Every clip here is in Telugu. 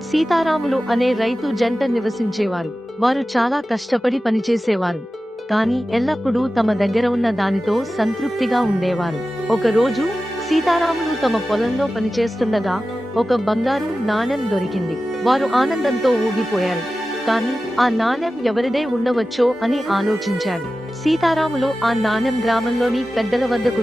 సీతారాములు అనే రైతు జంట నివసించేవారు. వారు చాలా కష్టపడి పనిచేసేవారు. కానీ ఎల్లప్పుడూ తమ దగ్గర ఉన్న దానితో సంతృప్తిగా ఉండేవారు. ఒకరోజు సీతారాములు తమ పొలంలో పనిచేస్తుండగా ఒక బంగారు నాణెం దొరికింది. వారు ఆనందంతో ఊగిపోయారు. కానీ ఆ నాణెం ఎవరిదే ఉండవచ్చో అని ఆలోచించారు సీతారాములు ఆ నాణెం గ్రామంలోని పెద్దల వద్దకు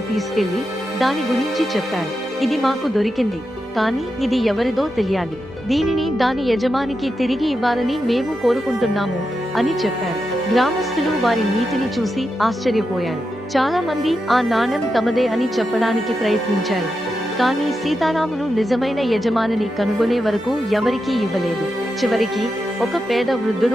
తీసుకెళ్ళి దాని గురించి చెప్పారు ఇది మాకు దొరికింది కానీ ఇది ఎవరిదో తెలియాలి. దీనిని దాని యజమానికి తిరిగి ఇవ్వాలని మేము కోరుకుంటున్నాము అని చెప్పారు. గ్రామస్తులు వారి నీతిని చూసి ఆశ్చర్యపోయారు. చాలా మంది ఆ నాణెం తమదే అని చెప్పడానికి ప్రయత్నించారు. కానీ సీతారాములు నిజమైన యజమానిని కనుగొనే వరకు ఎవరికీ ఇవ్వలేదు. చివరికి ఒక పేద వృద్ధుడు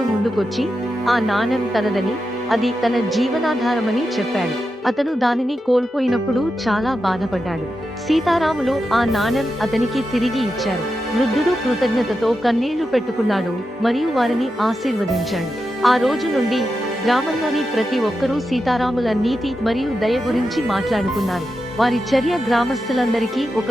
ముందుకొచ్చి ఆ నాణెం తనదని అది తన జీవనాధారమని చెప్పాడు. అతను దానిని కోల్పోయినప్పుడు చాలా బాధపడ్డాడు. సీతారాములు ఆ నాణెం అతనికి తిరిగి ఇచ్చారు. వృద్ధుడు కృతజ్ఞతతో కన్నీళ్ళు పెట్టుకున్నాడు మరియు వారిని ఆశీర్వదించాడు. ఆ రోజు నుండి గ్రామంలోని ప్రతి ఒక్కరూ సీతారాముల నీతి మరియు దయ గురించి మాట్లాడుకున్నారు. వారి చర్య గ్రామస్తులందరికీ ఒక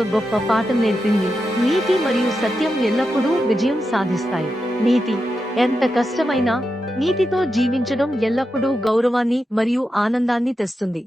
గొప్ప పాఠం నేర్పింది. నీతి మరియు సత్యం ఎల్లప్పుడూ విజయం సాధిస్తాయి. నీతి ఎంత కష్టమైనా నీతితో జీవించడం ఎల్లప్పుడూ గౌరవాన్ని మరియు ఆనందాన్ని తెస్తుంది.